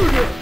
对对